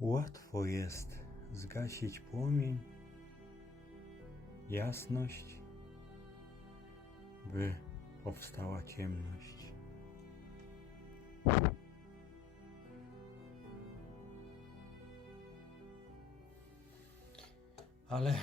Łatwo jest zgasić płomień, jasność, by powstała ciemność. Ale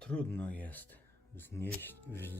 trudno jest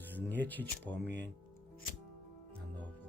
wzniecić płomień na nowo.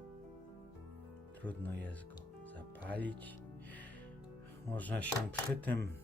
Trudno jest go zapalić. Można się przy tym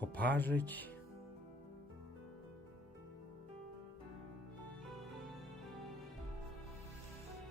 poparzyć.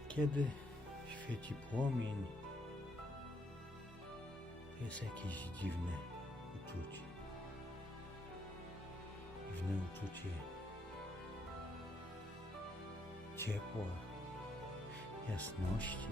Kiedy świeci płomień, jest jakieś dziwne uczucie. Dziwne uczucie ciepła, jasności.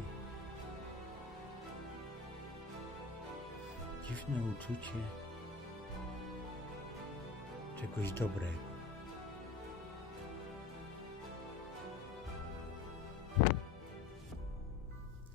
Dziwne uczucie czegoś dobrego.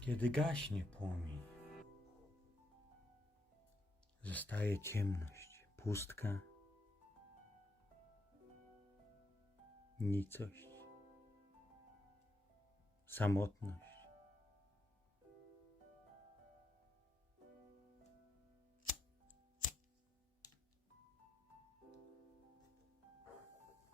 Kiedy gaśnie płomień, zostaje ciemność, pustka, nicość, samotność.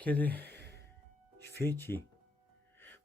Kiedy świeci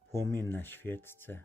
płomień na świeczce,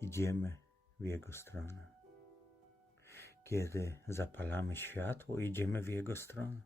idziemy w jego stronę. Kiedy zapalamy światło, idziemy w jego stronę.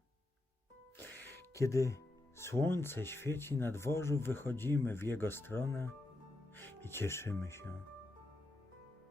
Kiedy słońce świeci na dworzu, wychodzimy w jego stronę i cieszymy się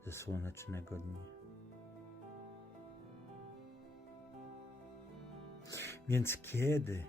ze słonecznego dnia. Więc kiedy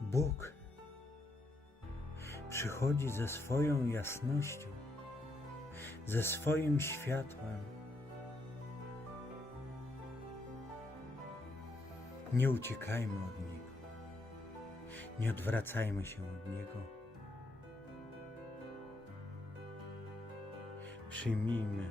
Bóg przychodzi ze swoją jasnością, ze swoim światłem, nie uciekajmy od Niego, nie odwracajmy się od Niego. Przyjmijmy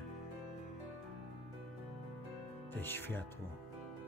te światło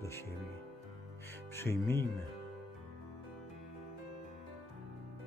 do siebie. Przyjmijmy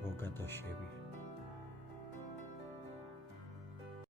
Boga do siebie.